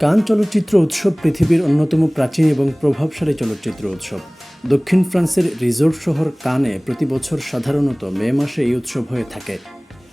কান চলচ্চিত্র উৎসব পৃথিবীর অন্যতম প্রাচীন এবং প্রভাবশালী চলচ্চিত্র উৎসব। দক্ষিণ ফ্রান্সের রিজোর্ট শহর কানে প্রতি বছর সাধারণত মে মাসে এই উৎসব হয়ে থাকে।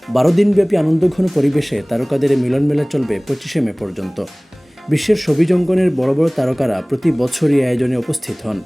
বারো দিনব্যাপী আনন্দঘন পরিবেশে তারকাদের এই মিলনমেলা চলবে পঁচিশে মে পর্যন্ত। বিশ্বের ছবি ছবিজঙ্গনের বড় বড় তারকারা প্রতি বছরই আয়োজনে উপস্থিত হন।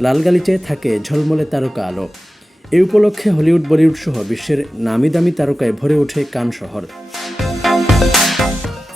লালগালিচায় থাকে ঝলমলে তারকা আলো। এই উপলক্ষে হলিউড বলিউড সহ বিশ্বের নামি দামি তারকায় ভরে ওঠে কান শহর।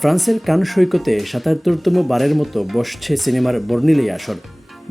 ফ্রান্সের কান সৈকতে সাতাত্তরতম বারের মতো বসছে সিনেমার বর্ণিলি আসর।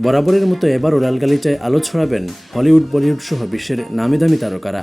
বরাবরের মতো এবারও লালগালিচায় আলো ছড়াবেন হলিউড, বলিউড সহ বিশ্বের নামি দামি তারকারা।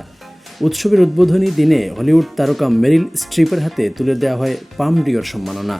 উৎসবের উদ্বোধনী দিনে হলিউড তারকা মেরিল স্ট্রিপের হাতে তুলে দেওয়া হয় পাম ডিওর সম্মাননা।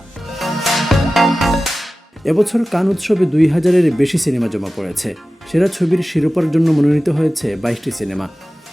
এবছর কান উৎসবে দুই হাজারের বেশি সিনেমা জমা পড়েছে। সেরা ছবির শিরোপার জন্য মনোনীত হয়েছে বাইশটি সিনেমা।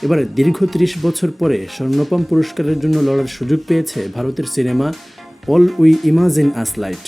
এবার দীর্ঘ ত্রিশ বছর পরে স্বর্ণপম পুরস্কারের জন্য লড়ার সুযোগ পেয়েছে ভারতের cinema all we imagine as light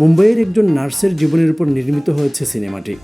মুম্বাইয়ের একজন নার্সের জীবনের উপর নির্মিত হয়েছে সিনেমাটি।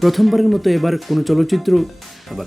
প্রথমবারের মতো এবার কোনো চলচ্চিত্র, আবার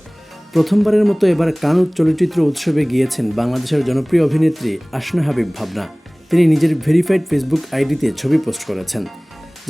প্রথমবারের মতো এবার কান চলচ্চিত্র উৎসবে গিয়েছেন বাংলাদেশের জনপ্রিয় অভিনেত্রী আসনা হাবিব ভাবনা। তিনি নিজের ভেরিফাইড ফেসবুক আইডিতে ছবি পোস্ট করেছেন,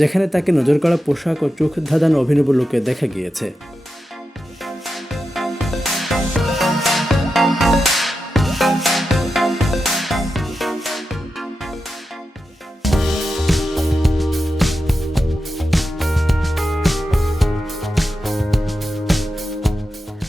যেখানে তাকে নজর করা পোশাক ও চোখ ধাঁধানো অভিনব লোকে দেখা গিয়েছে।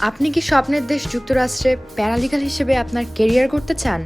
আপনি কি স্বপ্নের দেশ যুক্তরাষ্ট্রে প্যারালিগাল হিসেবে আপনার কেরিয়ার করতে চান?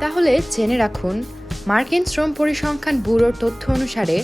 তাহলে জেনে রাখুন, মার্কিন শ্রম পরিসংখ্যান ব্যুরোর তথ্য অনুসারে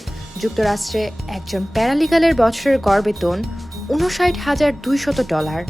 যুক্তরাষ্ট্রে একজন প্যারালিগালের বছরের গড় বেতন উনষাট হাজার দুইশত ডলার,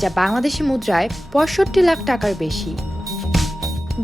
যা বাংলাদেশি মুদ্রায় পঁয়ষট্টি লাখ টাকার বেশি।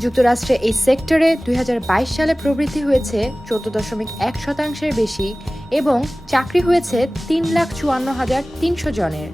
যুক্তরাষ্ট্রে এই সেক্টরে দুই হাজার বাইশ সালে প্রবৃদ্ধি হয়েছে চোদ্দ দশমিক এক শতাংশের বেশি এবং চাকরি হয়েছে তিন লাখ চুয়ান্ন হাজার তিনশো জনের।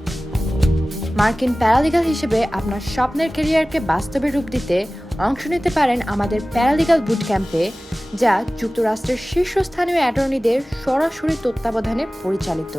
মার্কিন প্যারালিগাল হিসেবে আপনার স্বপ্নের ক্যারিয়ারকে বাস্তবে রূপ দিতে অংশ নিতে পারেন আমাদের প্যারালিগাল বুট ক্যাম্পে যা যুক্তরাষ্ট্রের শীর্ষস্থানীয় অ্যাটর্নিদের সরাসরি তত্ত্বাবধানে পরিচালিত।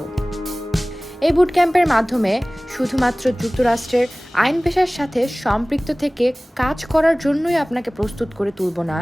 এই বুট ক্যাম্পের মাধ্যমে শুধুমাত্র যুক্তরাষ্ট্রের আইন পেশার সাথে সম্পৃক্ত থেকে কাজ করার জন্যই আপনাকে প্রস্তুত করে তুলব না।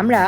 আমরা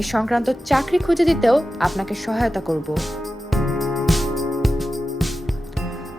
এ সংক্রান্ত চাকরি খুঁজে দিতেও আপনাকে সহায়তা করব।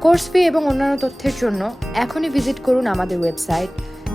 কোর্স ফি এবং অন্যান্য তথ্যের জন্য এখনই ভিজিট করুন আমাদের ওয়েবসাইট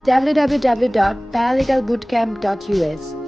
www.paralegalbootcamp.us